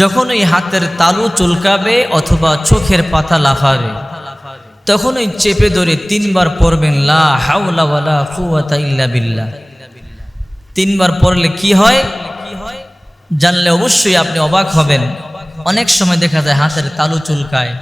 যখন ওই হাতের তালু চুলকাবে অথবা চোখের পাতা লাফাবে, তখন ওই চেপে ধরে তিনবার পড়বেন, লা ইল্লা তিনবার পড়লে কি হয়? জানলে অবশ্যই আপনি অবাক হবেন। অনেক সময় দেখা যায় হাতের তালু চুলকায়,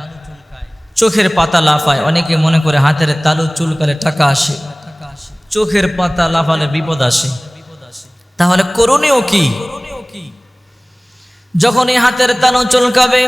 চোখের পাতা লাফায়। অনেকে মনে করে হাতের তালু চুলকালে টাকা আসে, চোখের পাতা লাফালে বিপদ আসে। তাহলে করণীয় কি? যখন এই হাতের তালু চুলকাবে,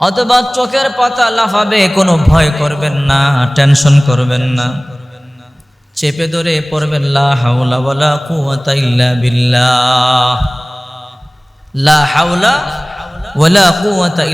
অথবা চোখের পাতা লাফাবে, কোনো ভয় করবেন না, টেনশন করবেন না। চেপে ধরে পড়বেন, লা হাওলা ওয়ালা কুওয়াতা ইল্লা বিল্লাহ। লা হাওলা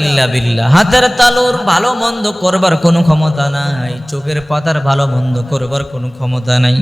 ইল্লা হাতের তালুর ভালো মন্দ করবার কোনো ক্ষমতা নাই, চোখের পাতার ভালো মন্দ করবার কোনো ক্ষমতা নাই।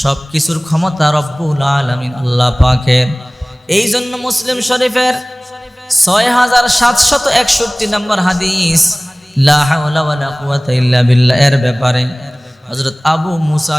সব কিছুর ক্ষমতা রব্বুল আলামিন আল্লাহ পাকের। এই জন্য মুসলিম শরীফের ছয় হাজার সাতশত একষট্টি নম্বর হাদিস এর ব্যাপারে হযরত আবু মুসা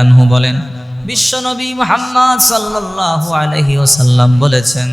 আনহু বলেন বিশ্বনবী মুহাম্মদ সাল্লাল্লাহু আলাইহি ওয়াসাল্লাম বলেছেন,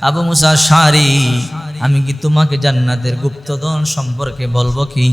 আবু মুসা শারি আমি কি তোমাকে জান্নাতের গুপ্তধন সম্পর্কে বলব কি?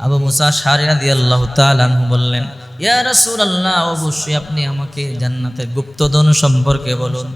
আবু মুসা শারি রাদিয়াল্লাহু তাআলা আনহু বললেন ইয়া রাসূলুল্লাহ, অবশ্যই আপনি আমাকে জান্নাতের গুপ্তধন সম্পর্কে বলুন।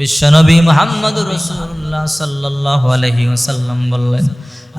বিশ্বনবী মুহাম্মদ রাসূলুল্লাহ সাল্লাল্লাহু আলাইহি ওয়াসাল্লাম বললেন,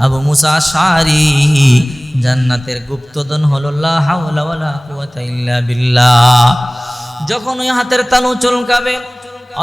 আবু মুসা শারি, জান্নাতের গুপ্তধন ইল্লা বিল্লাহ। যখন ওই হাতের তালু চুলকাবে,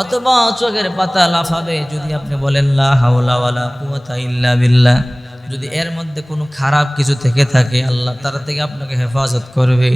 অথবা চোখের পাতা লাফাবে, যদি আপনি বলেন লা হাওলা ওয়ালা কুওয়াতা ইল্লা বিল্লাহ, যদি এর মধ্যে কোনো খারাপ কিছু থেকে থাকে, আল্লাহ তার থেকে আপনাকে হেফাজত করবে।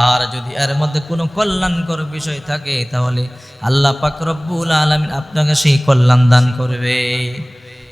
আর যদি এর মধ্যে কোনো কল্যাণকর বিষয় থাকে, তাহলে আল্লাহ পাক রব্বুল আলমিন আপনাকে সেই কল্যাণ দান করবে।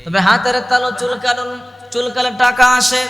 তবে হাতের তালো চুলকালন চুলকালে টাকা আসে,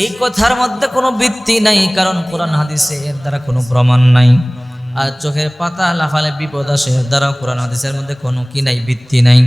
এই কথার মধ্যে কোনো ভিত্তি নাই, কারণ কোরআন হাদিসে এর দ্বারা কোনো প্রমাণ নাই। আর চোখের পাতা লাফালে বিপদ আসে, এর দ্বারা কোরআন হাদিসের মধ্যে কোনো কি নাই, ভিত্তি নাই।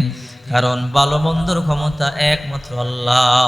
কারণ ভালো বন্ধুর ক্ষমতা একমাত্র আল্লাহ।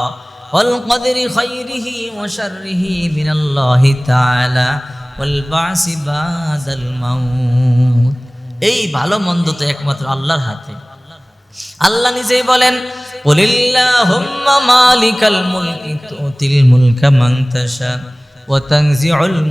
অলকদেরি খৈরিহি মশারিহি মিনাল্লাহি তাআলা। এই ভালো মন্দ তো একমাত্র আল্লাহর হাতে। আল্লাহ নিজেই বলেন মালিকাল মুলকি তুতিল মুলকা মান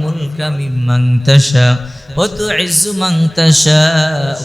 মুলকা মিম্মান তাশা, ওয়া তুইজ্জু মান তাশা,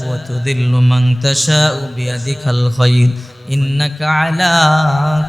ওয়া তুদিল্লু মান তাশা বিয়াদিকাল খায়র ইন্নাকা আলা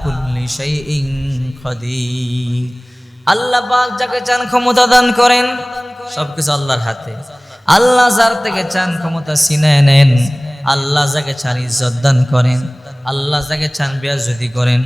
কুল্লি আল্লাহ পাক যাকে চান ক্ষমতা দান করেন, সবকিছু আল্লাহর হাতে। আল্লাহ যার থেকে চান ক্ষমতা ছিনায় নেন, আল্লাহ যাকে চান ইজ্জত দান করেন, আল্লাহ যাকে চান যদি করেন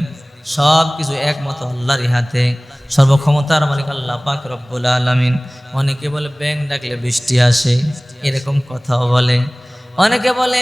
সব কিছু একমত আল্লাহরই হাতে। সর্বক্ষমতার মালিক আল্লাহ পাক রব্বুল আলমিন। অনেকে বলে, ব্যাং ডাকলে বৃষ্টি আসে। এরকম কথাও বলে। অনেকে বলে,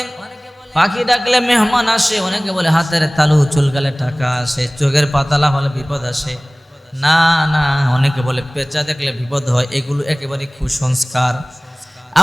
পাখি ডাকলে মেহমান আসে। অনেকে বলে, হাতের তালু চুলকালে টাকা আসে। চোখের পাতালা হলে বিপদ আসে। না না, অনেকে বলে পেঁচা দেখলে বিপদ হয়, এগুলো একেবারে কুসংস্কার।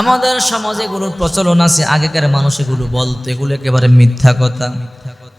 আমাদের সমাজে এগুলোর প্রচলন আছে, আগেকার মানুষ এগুলো বলতো, এগুলো একেবারে মিথ্যা কথা।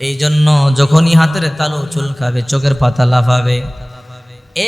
এই জন্য যখনই হাতের তালু চুলকাবে, চোখের পাতা লাফাবে,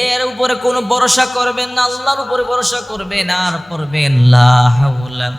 এর উপরে কোনো ভরসা করবেন না, আল্লাহর উপরে ভরসা করবেন, আর পড়বেন, লা হাওলা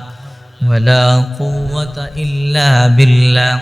ওয়ালা কুওয়াতা ইল্লা বিল্লাহ,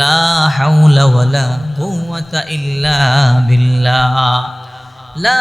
লা হাওলা ওয়ালা কুওয়াতা ইল্লা বিল্লাহ। লা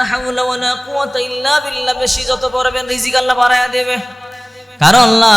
ইল্লা বেশি যত দেবে। কারণ লা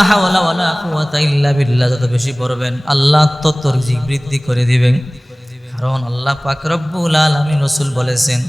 ইল্লা যত বেশি পড়বেন, আল্লাহ রিজিক বৃদ্ধি করে দিবেন। কারণ আল্লাহ পাক রব্বুল বলেছেন,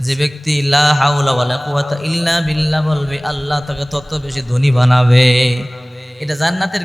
যে ব্যক্তি লা ইল্লা বলবে, আল্লাহ তাকে তত বেশি ধনী বানাবে। এটা জান্নাতের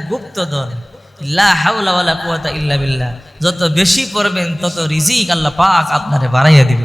লা হাওলা ওয়ালা কুওয়াতা ইল্লা বিল্লাহ, যত বেশি পড়বেন, তত রিজিক আল্লাহ পাক আপনারে বাড়াইয়া দিবে।